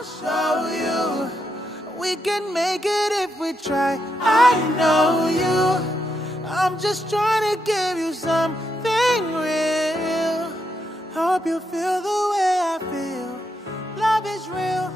I'll show you. We can make it if we try. I know you. I'm just trying to give you something real. Hope you feel the way I feel. Love is real.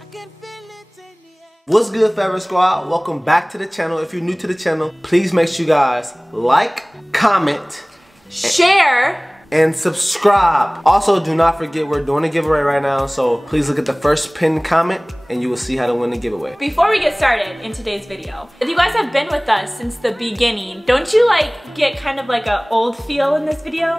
I can feel it in the air. What's good, Favorite Squad? Welcome back to the channel. If you're new to the channel, please make sure you guys like, comment, share, and subscribe. Also, do not forget we're doing a giveaway right now, so please look at the first pinned comment and you will see how to win the giveaway. Before we get started in today's video, if you guys have been with us since the beginning, don't you like get kind of like an old feel in this video?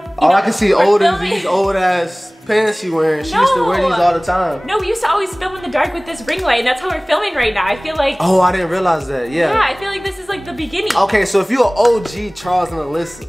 You All know, I can see old is these old ass pants she wearing. She used to wear these all the time. No, we used to always film in the dark with this ring light, and that's how we're filming right now. I feel like, Oh, I didn't realize that. yeah, Yeah. I feel like this is like the beginning. Okay, so if you're an OG Charles and Alyssa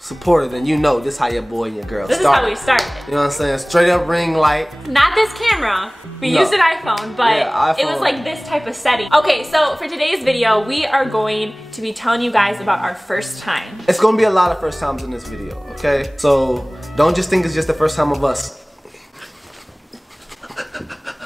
supporter, then you know this how your boy and your girl This started. is how we started. You know what I'm saying? Straight up ring light. Not this camera. We No. used an iPhone, but Yeah, it was like this type of setting. Okay, so for today's video, we are going to be telling you guys about our first time. It's gonna be a lot of first times in this video, okay? So don't just think it's just the first time of us.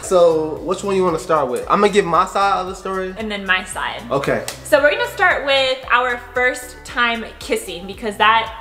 So which one you wanna start with? I'm gonna give my side of the story. And then my side. Okay, So we're gonna start with our first time kissing because that,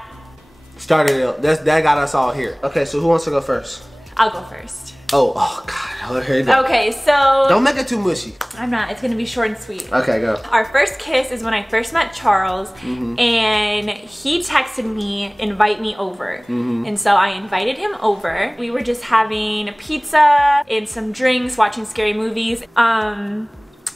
started it. That's, that got us all here. Okay, so who wants to go first? I'll go first. Oh, oh God, here you go. Okay, so Don't make it too mushy. I'm not, it's gonna be short and sweet. Okay, go. Our first kiss is when I first met Charles, Mm-hmm. and he texted me, invite me over. Mm-hmm. And so I invited him over. We were just having pizza and some drinks, watching scary movies. Um,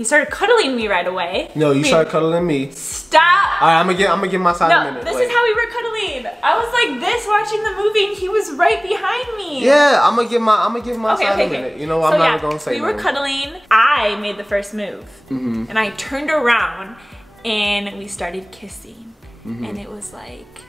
he started cuddling me right away. No, you Wait, started cuddling me. Stop! All right, I'm gonna get. I'm gonna give my side in a no, minute. this is how we were cuddling. I was like this watching the movie, and he was right behind me. Yeah, I'm gonna give my. I'm gonna give my Okay, side okay, a okay. minute. You know, I'm So, not yeah, gonna say. We were cuddling. I made the first move, Mm-hmm. and I turned around, and we started kissing, Mm-hmm. and it was like,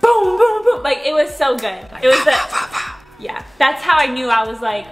boom, boom, boom. Like it was so good. It was the, yeah. That's how I knew. I was like,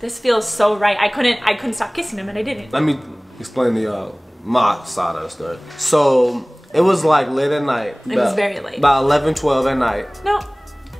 this feels so right. I couldn't. I couldn't stop kissing him, and I didn't. Let me explain the y'all my side of the story. So it was like late at night. It was very late. About 11, 12 at night. No,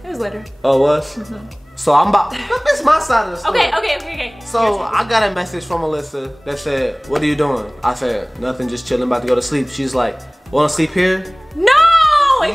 it was later. Oh, it was? Mm-hmm. So I'm about. This is my side of the story. Okay, okay, okay, okay. So I got a message from Alyssa that said, "What are you doing?" I said, "Nothing, just chilling, about to go to sleep." She's like, "Want to sleep here?" no.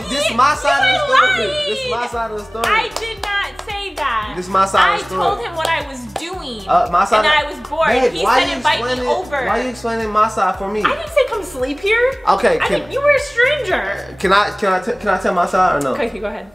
This he- my side of the story. This my side of the story. I did not say that. This is my side I of the story. told him what I was doing. Uh, my side. And that I was bored. Babe, he said invite me over. Why are you explaining my side for me? I didn't say come sleep here. Okay, I mean, you were a stranger. Can I can I can I tell my side or no? Okay, go ahead.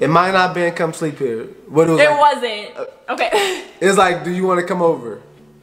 It might not been come sleep here. What it was There like, wasn't. Okay. It's like, do you want to come over?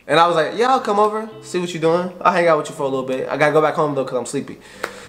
And I was like, yeah, I'll come over. See what you're doing. I'll hang out with you for a little bit. I gotta go back home though, cause I'm sleepy.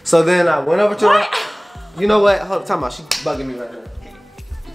So then I went over to What? her. You know what? Hold on, time out. She bugging me right now.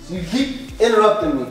You keep interrupting me.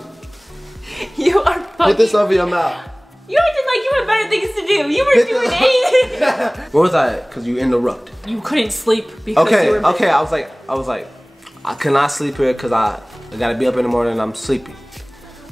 you are fucking. Put this over your mouth. You acted like you had better things to do. You were Put doing this- anything. Where was I at? Cause you interrupt. you couldn't sleep because Okay, you were. okay. I was like, I was like, I cannot sleep here because I, I gotta be up in the morning and I'm sleepy.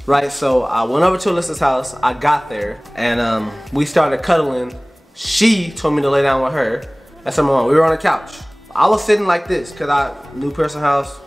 Right, so I went over to Alyssa's house. I got there and um, we started cuddling. She told me to lay down with her. That's her mom. We were on the couch. I was sitting like this because I new person house.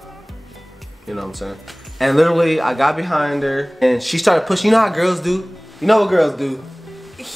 You know what I'm saying? And literally, I got behind her and she started pushing. You know how girls do? You know what girls do?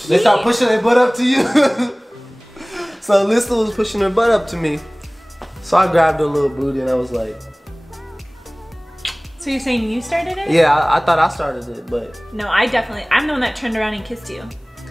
They start pushing their butt up to you. so Alyssa was pushing her butt up to me. So I grabbed her little booty and I was like, So you're saying you started it? yeah, I, I thought I started it, but No, I definitely. I'm the one that turned around and kissed you.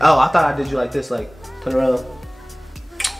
oh, I thought I did you like this, like turn around.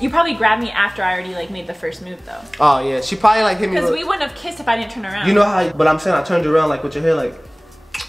You probably grabbed me after I already like made the first move though. Oh yeah, she probably like hit me. Because we wouldn't have kissed if I didn't turn around. you know how? But I'm saying I turned around like with your hair, like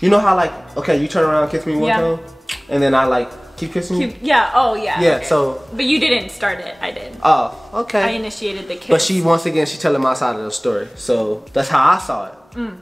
you know how like okay, you turn around, kiss me one Yeah. time, and then I like keep kissing you. You- yeah. Oh yeah. Yeah, okay. so- But you didn't start it. I did. Oh, okay. I initiated the kiss. But she once again she telling my side of the story, so that's how I saw it. Mm.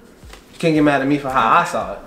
You can't get mad at me for how I saw it.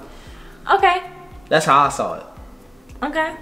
Okay. That's how I saw it. Okay.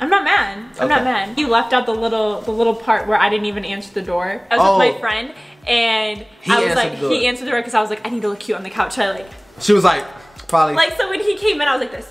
I'm not mad. I'm not mad. You left out the little the little part where I didn't even answer the door. I was Oh. with my friend and He I was like the door. he answered the door because I was like I need to look cute on the couch. I like She was like, probably. like so when he came in I was like this.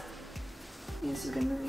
This is a good movie. Mm.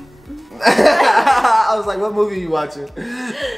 I was like, what movie are you watching?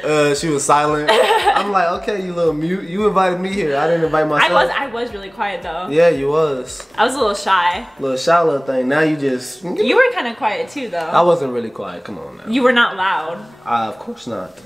Uh, she was silent. I'm like, okay, you little mute. You invited me here. I didn't invite myself. I was I was really quiet though. Yeah, you was. I was a little shy. Little shy little thing. Now you just. You were kind of quiet too though. I wasn't really quiet. Come on now. You were not loud. Uh, of course not.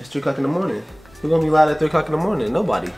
It's 3 o'clock in the morning. Who's gonna be loud at 3 o'clock in the morning? Nobody.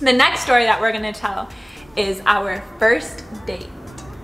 The next story that we're gonna tell is our first date.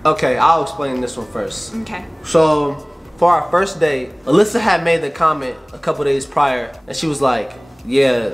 Okay, I'll explain this one first. Okay. So, for our first date, Alyssa had made the comment a couple days prior, and she was like, "Yeah,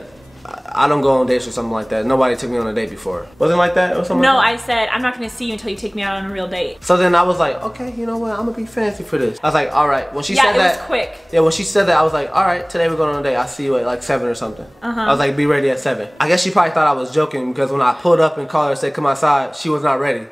I don't go on dates or something like that. Nobody took me on a date before. Wasn't like that or something? No, like I said I'm not gonna see you until you take me out on a real date. So then I was like, okay, you know what? I'm gonna be fancy for this. I was like, all right. When she Yeah, said it that, was quick. Yeah, when she said that, I was like, all right, today we're going on a date. I'll see you at like seven or something. Uh-huh. I was like, be ready at seven. I guess she probably thought I was joking because when I pulled up and called her and said come outside, she was not ready.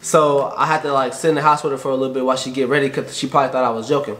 So I had to like sit in the house with her for a little bit while she get ready because she probably thought I was joking.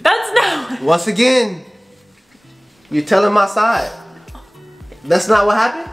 That's not. Once again, you're telling my side. That's not what happened.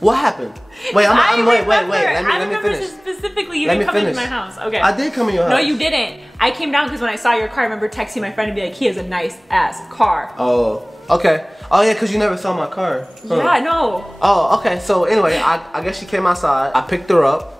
What happened? Wait, I'm, I I'm wait, wait, wait. Let me I let me finish. specifically you Let didn't me come into my house. Okay. I did come in your house. No, you didn't. I came down because when I saw your car, I remember texting my friend and be like, he has a nice ass car. Oh, okay. Oh yeah, cause you never saw my car. Huh. Yeah, no. Oh, okay. So anyway, I, I guess she came outside. I picked her up,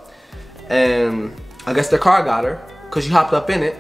and I guess the car got her, cause you hopped up in it.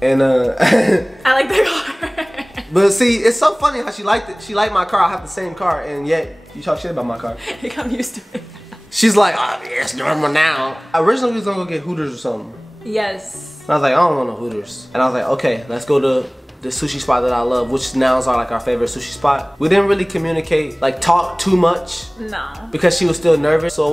And uh, I like the car. but see, it's so funny how she liked it. She liked my car. I have the same car, and yet you talk shit about my car. I'm used to it. She's like, oh, yeah, it's normal now. Originally, we was gonna go get Hooters or something. Yes. And I was like, I don't want no Hooters. And I was like, okay, let's go to the sushi spot that I love, which now is our, like our favorite sushi spot. We didn't really communicate, like talk too much No. because she was still nervous. So it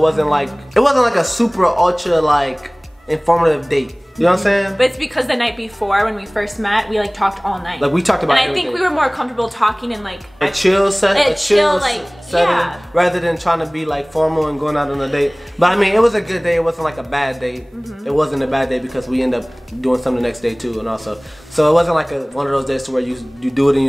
wasn't like it wasn't like a super ultra like informative date. You know what I'm saying? But it's because the night before when we first met, we like talked all night. Like we talked about. and I think we were more comfortable talking in like a chill set, A a, chill, chill, like, setting, yeah. rather than trying to be like formal and going out on a date. But I mean, it was a good day. It wasn't like a bad day. Mm-hmm. It wasn't a bad day because we end up doing something the next day too, and also, so it wasn't like a, one of those days to where you you do it and you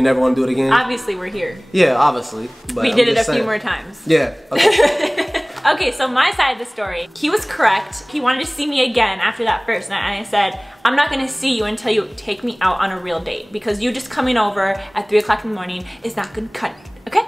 never want to do it again. obviously we're here. yeah, obviously. But we I'm did it a just few more times. Yeah. Okay. Okay, so my side of the story, he was correct. He wanted to see me again after that first night, and I said, I'm not gonna see you until you take me out on a real date because you just coming over at three o'clock in the morning is not gonna cut it. Okay?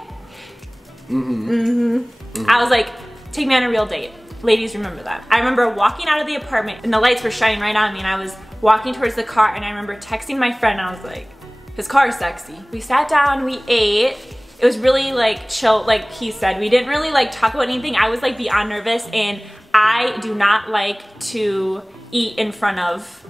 Mm-hmm. I was like, take me on a real date. Ladies, remember that. I remember walking out of the apartment and the lights were shining right on me, and I was walking towards the car, and I remember texting my friend. And I was like, his car is sexy. We sat down, we ate. It was really like chill, like he said. We didn't really like talk about anything. I was like beyond nervous, and I do not like to eat in front of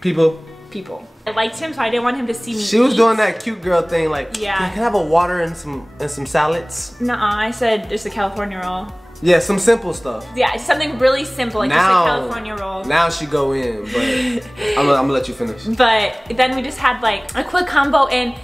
People. people. I liked him, so I didn't want him to see me. She was eat. doing that cute girl thing, like, Yeah. "Can I have a water and some and some salads? Nuh-uh, I said there's a California roll. Yeah, some simple stuff. Yeah, something really simple, like now, just a California roll. now she go in, but I'm gonna, I'm gonna let you finish. But then we just had like a quick combo and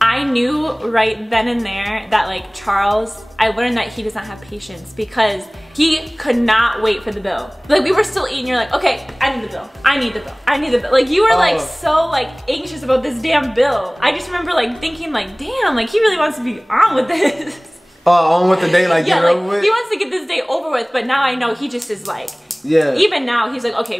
I knew right then and there that like Charles, I learned that he does not have patience because he could not wait for the bill. Like we were still eating, you're like, okay, I need the bill. I need the bill. I need the bill. Like you were like Oh. so like anxious about this damn bill. I just remember like thinking like, damn, like he really wants to be on with this. Oh, on with the day, like yeah, it over with. he wants to get this day over with, but now I know he just is like, yeah. even now he's like, okay,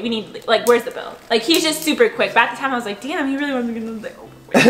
we need like, where's the bill? Like he's just super quick. But at the time I was like, damn, he really wants to get this day over so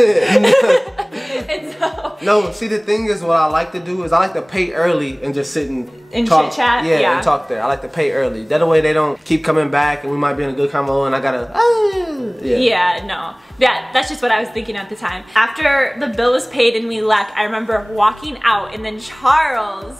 no, see the thing is, what I like to do is I like to pay early and just sit and, And talk. chit-chat? Yeah, Yeah. and talk there. I like to pay early. That way they don't keep coming back, and we might be in a good convo, and I gotta. Ah, yeah. yeah, no, yeah, that's just what I was thinking at the time. After the bill was paid and we left, I remember walking out, and then Charles,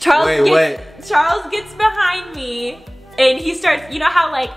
Charles, Wait, gets, wait. Charles gets behind me, and he starts. You know how like.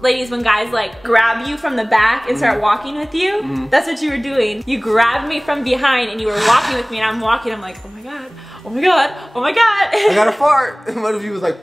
Ladies, when guys like grab you from the back and start walking with you, that's what you were doing. You grabbed me from behind and you were walking with me, and I'm walking. I'm like, oh my god, oh my god, oh my god. I got a fart. And one of you was like?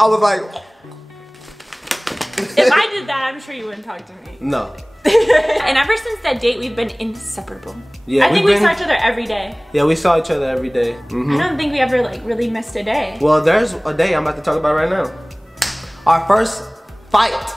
I was like, if I did that, I'm sure you wouldn't talk to me. no. and ever since that date, we've been inseparable. Yeah, I think we saw each other every day. Yeah, we saw each other every day. Mhm. I don't think we ever like really missed a day. Well, there's a day I'm about to talk about right now. Our first fight,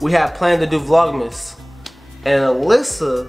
we had planned to do Vlogmas, and Alyssa,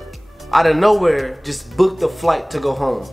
out of nowhere, just booked a flight to go home,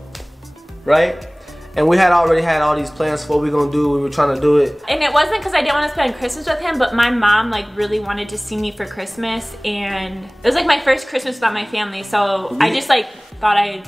right? and we had already had all these plans for what we gonna do. We were trying to do it. And it wasn't because I didn't want to spend Christmas with him, but my mom like really wanted to see me for Christmas, and it was like my first Christmas without my family. So I just like thought I,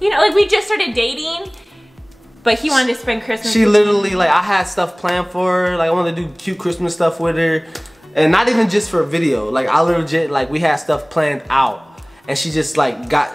you know, like we just started dating, but he wanted to spend Christmas. She with me. literally like I had stuff planned for her. Like I wanted to do cute Christmas stuff with her, and not even just for a video. Like I legit like we had stuff planned out, and she just like got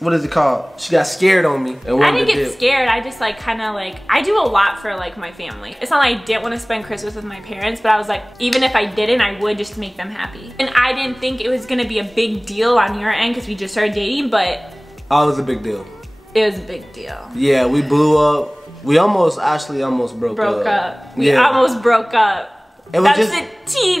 what is it called? She got scared on me and I didn't get dip. scared. I just like kind of like I do a lot for like my family. It's not like I didn't want to spend Christmas with my parents, but I was like even if I didn't, I would just make them happy. And I didn't think it was gonna be a big deal on your end because we just started dating, but Oh, it was a big deal. it was a big deal. Yeah, we blew up. We almost actually almost broke, Broke up. We Yeah. almost broke up. It was That's just- the tea,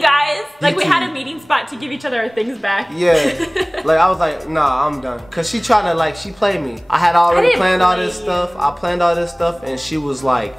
guys. Like we had a meeting spot to give each other our things back. Yeah, like I was like, nah, I'm done. Cause she tried to like, she played me. I had already didn't planned all this you. stuff. I planned all this stuff, and she was like,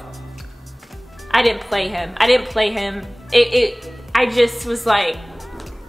I didn't play him. I didn't play him. It, it I just was like,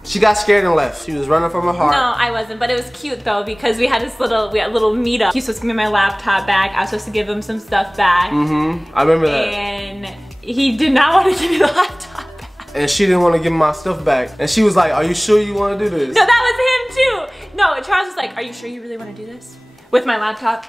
she got scared and left. She was running from her heart. no, I wasn't. But it was cute though because we had this little, we had a little meetup. He was supposed to give me my laptop back. I was supposed to give him some stuff back, Mm-hmm. I remember that. and he did not want to give me the laptop. And she didn't want to give my stuff back. And she was like, are you sure you want to do this? No, that was him too. No, Charles was like, "Are you sure you really want to do this with my laptop?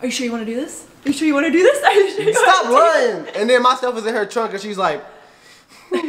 Are you sure you want to do this? Are you sure you want to do this? Are you sure you Stop wanna do this?" lying. And then my stuff was in her trunk, and she's like, babe,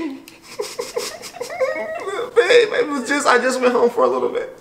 it was just, I just went home for a little bit.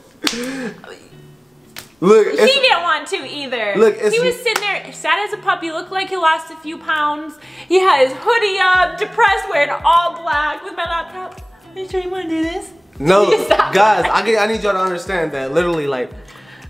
Look, He didn't want to either. Look, it's- he was sitting there sad as a puppy, looked like he lost a few pounds. He had his hoodie up, depressed, wearing all black with my laptop. Are you sure you want to do this? no, guys. I, get, I need y'all to understand that literally, like,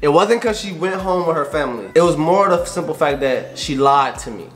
it wasn't because she went home with her family. It was more the simple fact that she lied to me.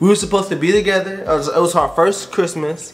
We were supposed to be together. It was, it was our first Christmas.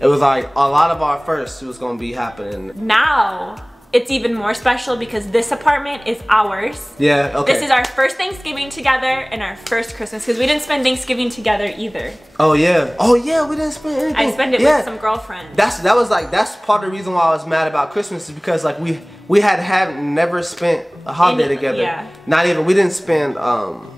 It was like a lot of our firsts was gonna be happening. Now it's even more special because this apartment is ours. Yeah, okay. This is our first Thanksgiving together and our first Christmas because we didn't spend Thanksgiving together either. Oh yeah. Oh yeah, we didn't spend anything. I spent it yeah. with some girlfriends. That's that was like that's part of the reason why I was mad about Christmas is because like we we had have never spent a holiday Any- together. yeah. Not even we didn't spend um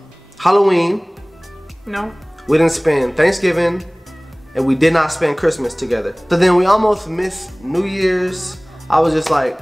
Halloween, no. we didn't spend Thanksgiving, and we did not spend Christmas together. So then we almost missed New Year's. I was just like,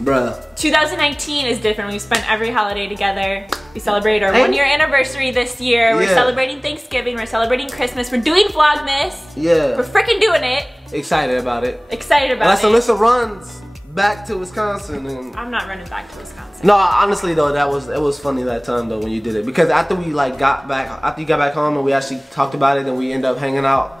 bruh. 2019 is different. We spent every holiday together. We celebrated our And- one year anniversary this year. We're celebrating Thanksgiving. We're celebrating Christmas. We're doing Vlogmas. Yeah. We're freaking doing it. Excited about it. Excited about Unless it. Alyssa runs back to Wisconsin and I'm not running back to Wisconsin. No, honestly though, that was it was funny that time though when you did it because after we like got back after you got back home and we actually talked about it and we ended up hanging out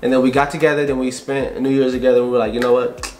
and then we got together then we spent New Year's together and we were like you know what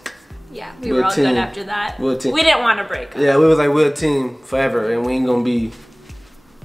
Yeah, we We're were all team. good after that. We're a team. We didn't want to break up. yeah we was like we're a team forever and we ain't gonna be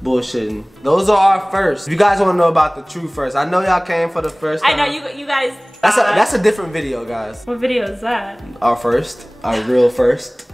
bullshitting. Those are our first. If you guys want to know about the true first, I know y'all came for the first. I know you you guys. That's a uh, that's a different video, guys. What video is that? Our first, our real first.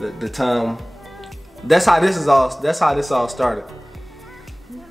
The, the time. That's how this is all. That's how this all started.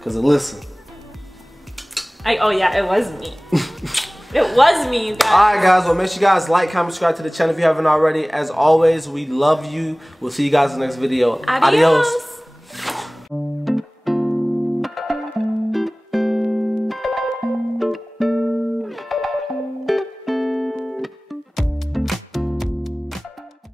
Cause Alyssa. I oh yeah, it was me. it was me, you guys. Alright guys, well make sure you guys like, comment, subscribe to the channel if you haven't already. As always, we love you. We'll see you guys in the next video. Adios.